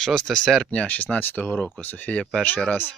6 серпня 2016 року. Софія перший раз.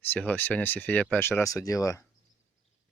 Сьогодні Софія перший раз оділа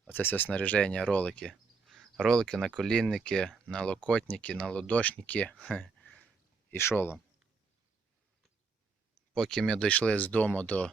оце все снаряження, ролики. Ролики на колінники, на локотники, на ладошники хе, і шолом. Поки ми дійшли з дому до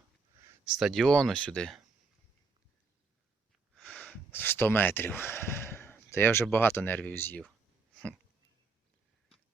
стадіону сюди 100 метрів, то я вже багато нервів з'їв.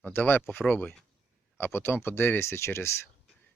Ну давай попробуй, а потім подивишся через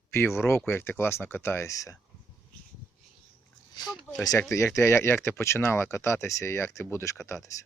пів року, як ти класно катаєшся. Тобто, як ти, як, ти, як, як ти починала кататися і як ти будеш кататися.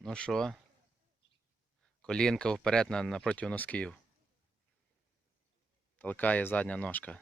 Ну що? Колінка вперед на, напроти носків. Толкає задня ножка.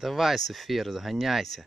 Давай, Софія, розганяйся.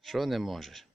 Що не можеш?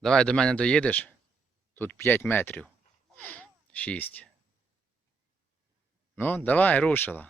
Давай до мене доїдеш. Тут 5 метрів. 6. Ну, давай, рушила.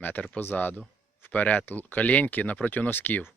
Метр позаду. Вперед. Колінки напроти носків.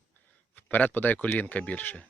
Вперед подай колінка більше.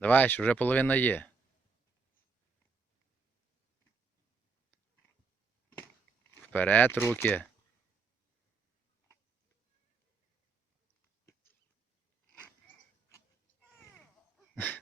Давай, ще вже половина є. Вперед руки.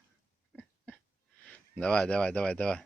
Давай, давай, давай, давай.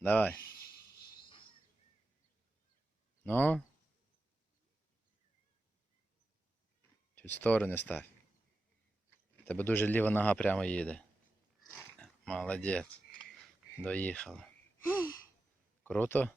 Давай. Ну. Чуть в сторони ставь. Тебе дуже ліва нога прямо їде. Молодець. Доїхала. Круто?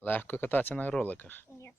Легко кататися на роликах. Нет.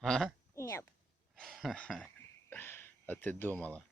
А? Нет. А ти думала.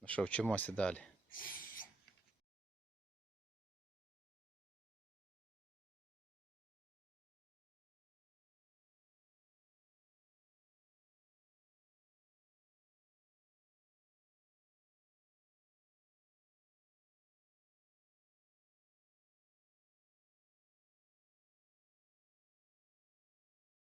Ну що, вчимося далі.